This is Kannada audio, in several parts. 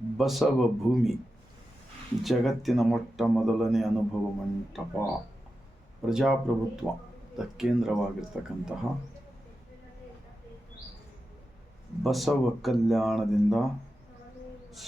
ಬಸವ ಭೂಮಿ ಜಗತ್ತಿನ ಮೊಟ್ಟ ಮೊದಲನೇ ಅನುಭವ ಮಂಟಪ, ಪ್ರಜಾಪ್ರಭುತ್ವ ಕೇಂದ್ರವಾಗಿರ್ತಕ್ಕಂತಹ ಬಸವ ಕಲ್ಯಾಣದಿಂದ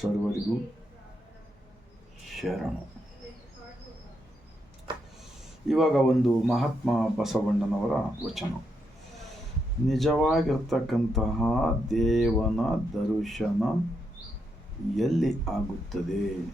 ಸರ್ವರಿಗೂ ಶರಣು. ಇವಾಗ ಒಂದು ಮಹಾತ್ಮ ಬಸವಣ್ಣನವರ ವಚನ. ನಿಜವಾಗಿರ್ತಕ್ಕಂತಹ ದೇವನ ದರ್ಶನ ಎಲ್ಲಿ ಆಗುತ್ತದೆ?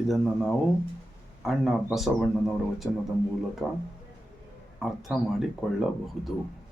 ಇದನ್ನು ನಾವು ಅಣ್ಣ ಬಸವಣ್ಣನವರ ವಚನದ ಮೂಲಕ ಅರ್ಥ ಮಾಡಿಕೊಳ್ಳಬಹುದು.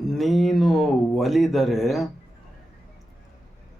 ನೀನು ಒಲಿದರೆ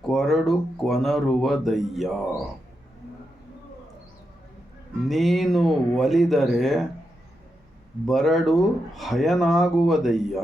ಕೊರಡು ಕೊನರುವುದಯ್ಯ ನೀನು ಒಲಿದರೆ ಬರಡು ಹಯನಾಗುವುದಯ್ಯ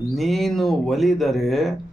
ನೀನು ಒಲಿದರೆ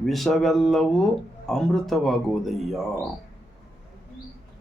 ವಿಷವೆಲ್ಲವೂ ಅಮೃತವಾಗುವುದಯ್ಯ.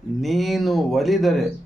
ನೀನು ಒಲಿದರೆ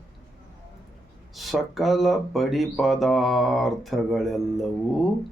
ಸಕಲ ಪಡಿ ಪದಾರ್ಥಗಳೆಲ್ಲವೂ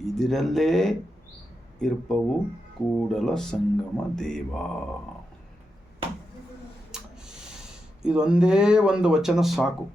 ಇದರಲ್ಲೇ ಇರ್ಪವು ಕೂಡಲ ಸಂಗಮ ದೇವ. ಇದೊಂದೇ ಒಂದು ವಚನ ಸಾಕು.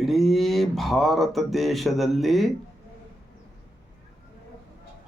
ಇಡೀ ಭಾರತ ದೇಶದಲ್ಲಿ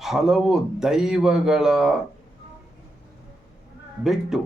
ಹಲವು ದೈವಗಳ ಬಿಟ್ಟು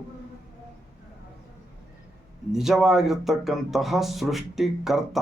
ನಿಜವಾಗಿರ್ತಕ್ಕಂತಹ ಸೃಷ್ಟಿಕರ್ತ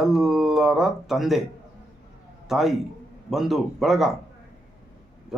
ಎಲ್ಲರ ತಂದೆ, ತಾಯಿ ಬಂಧು ಬಳಗ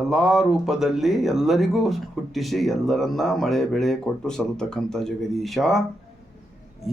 ಎಲ್ಲ ರೂಪದಲ್ಲಿ ಎಲ್ಲರಿಗೂ ಹುಟ್ಟಿಸಿ ಎಲ್ಲರನ್ನ ಮಳೆ ಬೆಳೆ ಕೊಟ್ಟು ಸಲ್ಲತಕ್ಕಂಥ ಜಗದೀಶ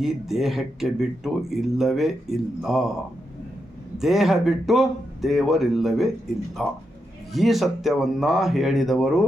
ಈ ದೇಹಕ್ಕೆ ಬಿಟ್ಟು ಇಲ್ಲವೇ ಇಲ್ಲ. ದೇಹ ಬಿಟ್ಟು ದೇವರಿಲ್ಲವೇ ಇಲ್ಲ. ಈ ಸತ್ಯವನ್ನು ಹೇಳಿದವರು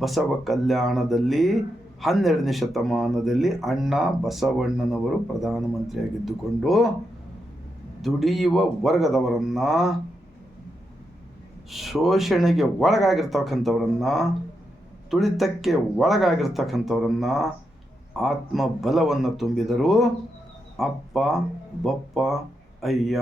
ಬಸವ ಕಲ್ಯಾಣದಲ್ಲಿ, ಹನ್ನೆರಡನೇ ಶತಮಾನದಲ್ಲಿ ಅಣ್ಣ ಬಸವಣ್ಣನವರು ಪ್ರಧಾನಮಂತ್ರಿಯಾಗಿದ್ದುಕೊಂಡು ದುಡಿಯುವ ವರ್ಗದವರನ್ನು, ಶೋಷಣೆಗೆ ಒಳಗಾಗಿರ್ತಕ್ಕಂಥವ್ರನ್ನ, ತುಳಿತಕ್ಕೆ ಒಳಗಾಗಿರ್ತಕ್ಕಂಥವ್ರನ್ನ ಆತ್ಮ ಬಲವನ್ನು ತುಂಬಿದರು. ಅಪ್ಪ, ಬಪ್ಪ, ಅಯ್ಯ,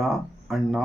ಅಣ್ಣ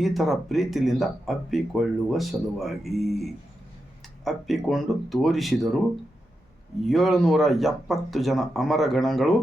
ಈ ಥರ ಪ್ರೀತಿಲಿಂದ ಅಪ್ಪಿಕೊಳ್ಳುವ ಸಲುವಾಗಿ. ಅಪ್ಪಿಕೊಂಡು ತೋರಿಸಿದರು ಏಳುನೂರ ಎಪ್ಪತ್ತು ಜನ ಅಮರಗಣಗಳು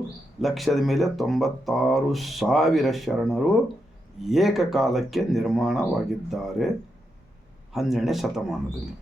ಲಕ್ಷದ ಮೇಲೆ ತೊಂಬತ್ತಾರು ಸಾವಿರ ಶರಣರು ಏಕಕಾಲಕ್ಕೆ ನಿರ್ಮಾಣವಾಗಿದ್ದಾರೆ ಹನ್ನೆರಡನೇ ಶತಮಾನದಲ್ಲಿ.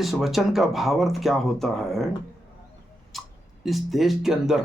ಇಸ್ ವಚನ ಕ ಭಾವರ್ಥ ಕ್ಯಾ होता है इस देश के अंदर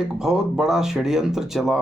एक बहुत बड़ा षड्यंत्र चला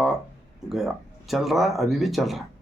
चल रहा है, अभी भी चल रहा है।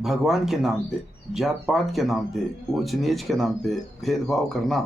भगवान के नाम पे जात पात के नाम पे ऊंच नीच के नाम पे भेदभाव करना,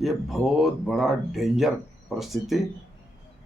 ये बहुत बड़ा डेंजर परिस्थिति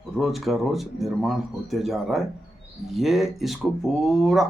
रोज का रोज निर्माण होते जा रहा है। ये इसको पूरा,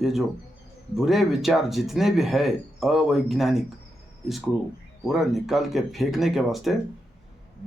ये जो बुरे विचार जितने भी है, अवैज्ञानिक, इसको पूरा निकाल के फेंकने के वास्ते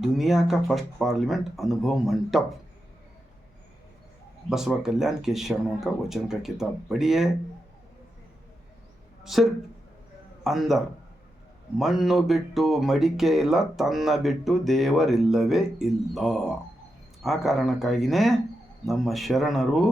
दुनिया का फ़र्स्ट पार्लियामेंट अनुभव मंटप बसवा कल्याण के शरणों का वचन का किताब पढ़िए सिर्फ अंदर ಮಣ್ಣು ಬಿಟ್ಟು ಮಡಿಕೆ ಇಲ್ಲ ತನ್ನ ಬಿಟ್ಟು ದೇವರಿಲ್ಲವೇ ಇಲ್ಲ ಆ ಕಾರಣಕ್ಕಾಗಿಯೇ ನಮ್ಮ ಶರಣರು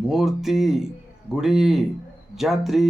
ಮೂರ್ತಿ ಗುಡಿ ಜಾತ್ರಿ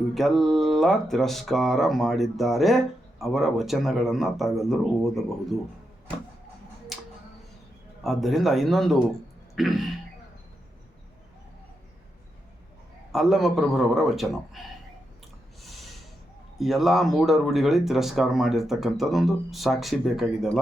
ಇವಕ್ಕೆಲ್ಲ ತಿರಸ್ಕಾರ ಮಾಡಿದ್ದಾರೆ ಅವರ ವಚನಗಳನ್ನು ತಾವೆಲ್ಲರೂ ಓದಬಹುದು ಆದ್ದರಿಂದ ಇನ್ನೊಂದು ಅಲ್ಲಮ ಪ್ರಭುರವರ ವಚನ. ಎಲ್ಲ ಮೂಢ ರೂಢಿಗಳಿಗೆ ತಿರಸ್ಕಾರ ಮಾಡಿರ್ತಕ್ಕಂಥದ್ದೊಂದು ಸಾಕ್ಷಿ ಬೇಕಾಗಿದೆಯಲ್ಲ?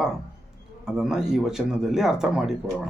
ಅದನ್ನು ಈ ವಚನದಲ್ಲಿ ಅರ್ಥ ಮಾಡಿಕೊಳ್ಳೋಣ.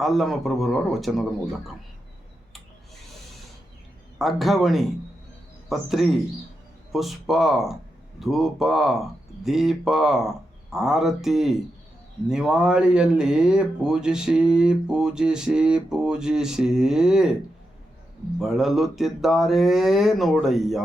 ಅಲ್ಲಮ ಪ್ರಭುರವರ ವಚನದ ಮೂಲಕ. ಅಗ್ಗವಣಿ ಪತ್ರಿ, ಪುಷ್ಪ, ಧೂಪ, ದೀಪ, ಆರತಿ ನಿವಾಳಿಯಲ್ಲಿ ಪೂಜಿಸಿ ಪೂಜಿಸಿ ಪೂಜಿಸಿ ಬಳಲುತ್ತಿದ್ದಾರೆ ನೋಡಯ್ಯ.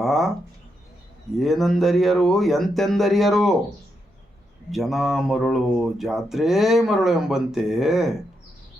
ಏನೆಂದರಿಯರು, ಎಂತೆಂದರಿಯರು? ಜನ ಮರುಳು ಜಾತ್ರೆ ಮರುಳು ಎಂಬಂತೆ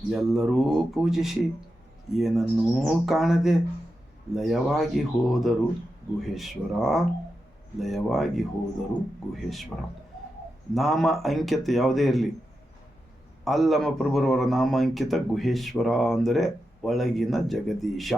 ಎಲ್ಲರೂ ಪೂಜಿಸಿ, ಏನನ್ನೂ ಕಾಣದೆ ಲಯವಾಗಿ ಹೋದರು ಗುಹೇಶ್ವರ, ಲಯವಾಗಿ ಹೋದರು ಗುಹೇಶ್ವರ. ನಾಮ ಅಂಕಿತ ಯಾವುದೇ ಇರಲಿ. ಅಲ್ಲಮ ಪ್ರಭುರವರ ನಾಮಾಂಕಿತ ಗುಹೇಶ್ವರ ಅಂದರೆ ಒಳಗಿನ ಜಗದೀಶ.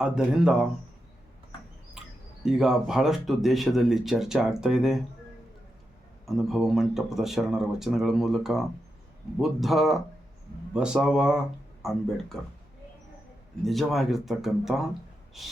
ಆದ್ದರಿಂದ ಈಗ ಬಹಳಷ್ಟು ದೇಶದಲ್ಲಿ ಚರ್ಚೆ ಆಗ್ತಾ ಇದೆ. ಅನುಭವ ಮಂಟಪದ ಶರಣರ ವಚನಗಳ ಮೂಲಕ ಬುದ್ಧ, ಬಸವ, ಅಂಬೇಡ್ಕರ್ ನಿಜವಾಗಿರ್ತಕ್ಕಂಥ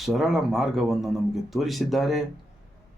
ಸರಳ ಮಾರ್ಗವನ್ನು ನಮಗೆ ತೋರಿಸಿದ್ದಾರೆ.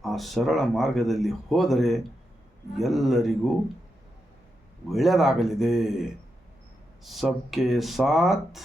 ಆ ಸರಳ ಮಾರ್ಗದಲ್ಲಿ ಹೋದರೆ ಎಲ್ಲರಿಗೂ ಒಳ್ಳೆಯದಾಗಲಿದೆ ಸಬ್ಕೆ ಸಾಥ್,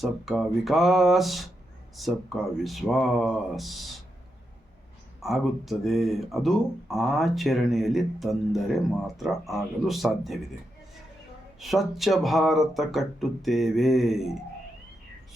ಸಬ್ಕಾ ವಿಕಾಸ್, ಸಬ್ಕಾ ವಿಶ್ವಾಸ್. ಆಗುತ್ತದೆ. ಅದು ಆಚರಣೆಯಲ್ಲಿ ತಂದರೆ ಮಾತ್ರ ಆಗಲು ಸಾಧ್ಯವಿದೆ. ಸ್ವಚ್ಛ ಭಾರತ ಕಟ್ಟುತ್ತೇವೆ.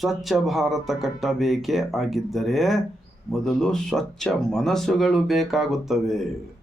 ಸ್ವಚ್ಛ ಭಾರತ ಕಟ್ಟಬೇಕೇ ಆಗಿದ್ದರೆ ಮೊದಲು ಸ್ವಚ್ಛ ಮನಸ್ಸುಗಳು ಬೇಕಾಗುತ್ತವೆ.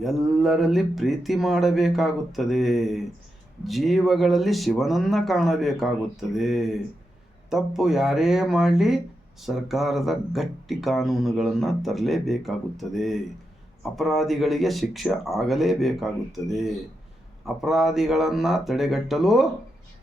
ಎಲ್ಲರಲ್ಲಿ ಪ್ರೀತಿ ಮಾಡಬೇಕಾಗುತ್ತದೆ. ಜೀವಗಳಲ್ಲಿ ಶಿವನನ್ನು ಕಾಣಬೇಕಾಗುತ್ತದೆ. ತಪ್ಪು ಯಾರೇ ಮಾಡಲಿ ಸರ್ಕಾರದ ಗಟ್ಟಿ ಕಾನೂನುಗಳನ್ನು ತರಲೇಬೇಕಾಗುತ್ತದೆ. ಅಪರಾಧಿಗಳಿಗೆ ಶಿಕ್ಷೆ ಆಗಲೇಬೇಕಾಗುತ್ತದೆ. ಅಪರಾಧಿಗಳನ್ನು ತಡೆಗಟ್ಟಲು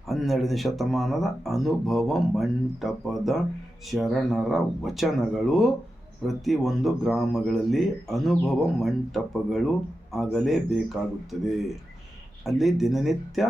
ಹನ್ನೆರಡನೇ ಶತಮಾನದ ಅನುಭವ ಮಂಟಪದ ಶರಣರ ವಚನಗಳು ಪ್ರತಿಯೊಂದು ಗ್ರಾಮಗಳಲ್ಲಿ ಅನುಭವ ಮಂಟಪಗಳು ಆಗಲೇಬೇಕಾಗುತ್ತದೆ ಅಲ್ಲಿ ದಿನನಿತ್ಯ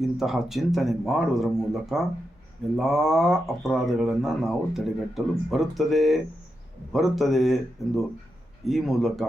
ಇಂತಹ ಚಿಂತನೆ ಮಾಡುವುದರ ಮೂಲಕ ಎಲ್ಲ ಅಪರಾಧಗಳನ್ನು ನಾವು ತಡೆಗಟ್ಟಲು ಬರುತ್ತದೆ ಬರುತ್ತದೆ ಎಂದು ಈ ಮೂಲಕ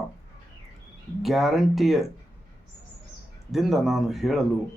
ಗ್ಯಾರಂಟಿಯದಿಂದ ನಾನು ಹೇಳಲು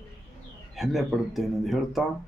ಹೆಮ್ಮೆ ಪಡುತ್ತೇನೆ ಎಂದು ಹೇಳ್ತಾ,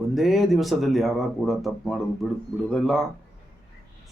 ಒಂದೇ ದಿವಸದಲ್ಲಿ ಯಾರೂ ಕೂಡ ತಪ್ಪು ಮಾಡೋದು ಬಿಡು, ಬಿಡುವುದಿಲ್ಲ.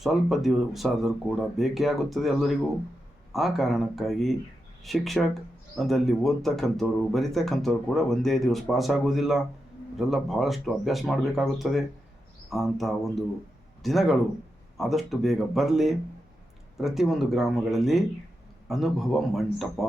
ಸ್ವಲ್ಪ ದಿವಸ ಆದರೂ ಕೂಡ ಬೇಕೇ ಆಗುತ್ತದೆ ಎಲ್ಲರಿಗೂ. ಆ ಕಾರಣಕ್ಕಾಗಿ ಶಿಕ್ಷಕದಲ್ಲಿ ಓದ್ತಕ್ಕಂಥವ್ರು, ಬರಿತಕ್ಕಂಥವ್ರು ಕೂಡ ಒಂದೇ ದಿವಸ ಪಾಸ್ ಆಗುವುದಿಲ್ಲ. ಅವರೆಲ್ಲ ಭಾಳಷ್ಟು ಅಭ್ಯಾಸ ಮಾಡಬೇಕಾಗುತ್ತದೆ. ಅಂಥ ಒಂದು ದಿನಗಳು ಆದಷ್ಟು ಬೇಗ ಬರಲಿ. ಪ್ರತಿಯೊಂದು ಗ್ರಾಮಗಳಲ್ಲಿ ಅನುಭವ ಮಂಟಪ,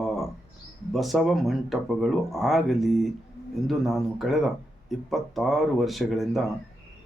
ಬಸವ ಮಂಟಪಗಳು ಆಗಲಿ ಎಂದು ನಾನು ಕಳೆದ ಇಪ್ಪತ್ತಾರು ವರ್ಷಗಳಿಂದ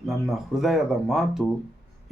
ನನ್ನ ಹೃದಯದ ಮಾತು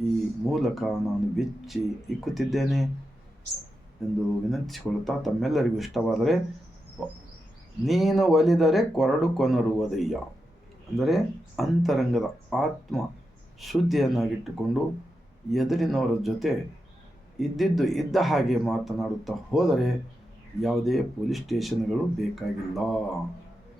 ಈ ಮೂಲಕ ನಾನು ಬಿಚ್ಚಿ ಇಕ್ಕುತ್ತಿದ್ದೇನೆ ಎಂದು ವಿನಂತಿಸಿಕೊಳ್ಳುತ್ತಾ ತಮ್ಮೆಲ್ಲರಿಗೂ ಇಷ್ಟವಾದರೆ, ನೀನು ಒಲಿದರೆ ಕೊರಡು ಕೊನರುವುದಯ್ಯ. ಅಂದರೆ ಅಂತರಂಗದ ಆತ್ಮ ಶುದ್ಧಿಯನ್ನಾಗಿಟ್ಟುಕೊಂಡು ಎದುರಿನವರ ಜೊತೆ ಇದ್ದಿದ್ದು ಇದ್ದ ಹಾಗೆ ಮಾತನಾಡುತ್ತಾ ಹೋದರೆ ಯಾವುದೇ ಪೊಲೀಸ್ ಸ್ಟೇಷನ್ಗಳು ಬೇಕಾಗಿಲ್ಲ.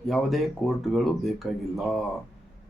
ಯಾವುದೇ ಕೋರ್ಟ್ಗಳು ಬೇಕಾಗಿಲ್ಲ.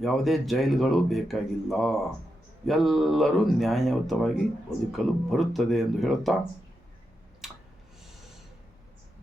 ಯಾವುದೇ ಜೈಲುಗಳು ಬೇಕಾಗಿಲ್ಲ. ಎಲ್ಲರೂ ನ್ಯಾಯಯುತವಾಗಿ ಬದುಕಲು ಬರುತ್ತದೆ ಎಂದು ಹೇಳುತ್ತಾ,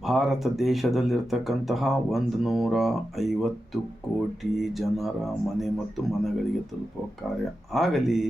ಭಾರತ ದೇಶದಲ್ಲಿರ್ತಕ್ಕಂತಹ ಒಂದು ನೂರ ಐವತ್ತು ಕೋಟಿ ಜನರ ಮನೆ ಮತ್ತು ಮನಗಳಿಗೆ ತಲುಪುವ ಕಾರ್ಯ ಆಗಲಿ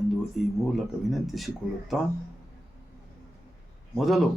ಎಂದು ಈ ಮೂಲಕ ವಿನಂತಿಸಿಕೊಳ್ಳುತ್ತಾ, ಮೊದಲು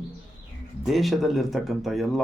ದೇಶದಲ್ಲಿರ್ತಕ್ಕಂಥ ಎಲ್ಲ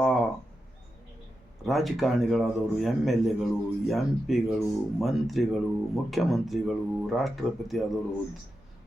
ರಾಜಕಾರಣಿಗಳಾದವರು ಎಂ ಎಲ್ ಎಗಳು ಎಂ ಪಿಗಳು ಮಂತ್ರಿಗಳು, ಮುಖ್ಯಮಂತ್ರಿಗಳು ರಾಷ್ಟ್ರಪತಿ ಆದವರು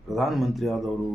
ಪ್ರಧಾನಮಂತ್ರಿ ಆದವರು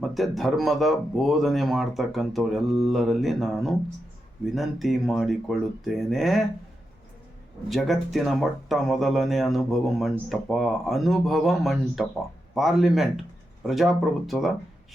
ಮತ್ತು ಧರ್ಮದ ಬೋಧನೆ ಮಾಡ್ತಕ್ಕಂಥವರೆಲ್ಲರಲ್ಲಿ ನಾನು ವಿನಂತಿ ಮಾಡಿಕೊಳ್ಳುತ್ತೇನೆ. ಜಗತ್ತಿನ ಮೊಟ್ಟ ಮೊದಲನೇ ಅನುಭವ ಮಂಟಪ ಅನುಭವ ಮಂಟಪ, ಪಾರ್ಲಿಮೆಂಟ್, ಪ್ರಜಾಪ್ರಭುತ್ವದ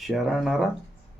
ಶರಣರ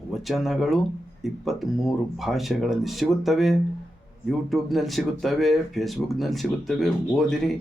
ವಚನಗಳು ಇಪ್ಪತ್ತ್ಮೂರು ಭಾಷೆಗಳಲ್ಲಿ ಸಿಗುತ್ತವೆ. ಯೂಟ್ಯೂಬ್ನಲ್ಲಿ ಸಿಗುತ್ತವೆ, ಫೇಸ್ಬುಕ್ನಲ್ಲಿ ಸಿಗುತ್ತವೆ, ಓದಿರಿ,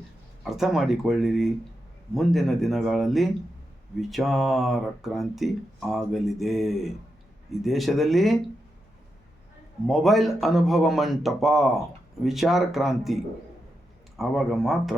ಅರ್ಥ ಮಾಡಿಕೊಳ್ಳಿರಿ. ಮುಂದಿನ ದಿನಗಳಲ್ಲಿ ವಿಚಾರ ಕ್ರಾಂತಿ ಆಗಲಿದೆ. ಈ ದೇಶದಲ್ಲಿ ಮೊಬೈಲ್ ಅನುಭವ ಮಂಟಪ, ವಿಚಾರ ಕ್ರಾಂತಿ. ಆವಾಗ ಮಾತ್ರ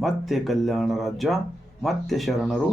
ಮತ್ತೆ ಕಲ್ಯಾಣ ರಾಜ್ಯ, ಮತ್ತೆ ಶರಣರು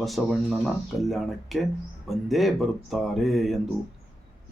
ಬಸವಣ್ಣನ ಕಲ್ಯಾಣಕ್ಕೆ ಬಂದೇ ಬರುತ್ತಾರೆ ಎಂದು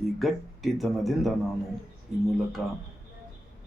ಈ ಗಟ್ಟಿತನದಿಂದ ನಾನು ಈ ಮೂಲಕ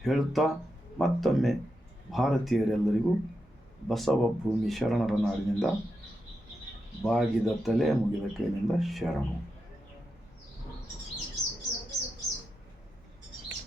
ಹೇಳುತ್ತಾ ಮತ್ತೊಮ್ಮೆ ಭಾರತೀಯರೆಲ್ಲರಿಗೂ ಬಸವ ಭೂಮಿ ಶರಣರ ನಾಡಿನಿಂದ ಬಾಗಿದ ತಲೆ ಮುಗಿದ ಕೈನಿಂದ ಶರಣು.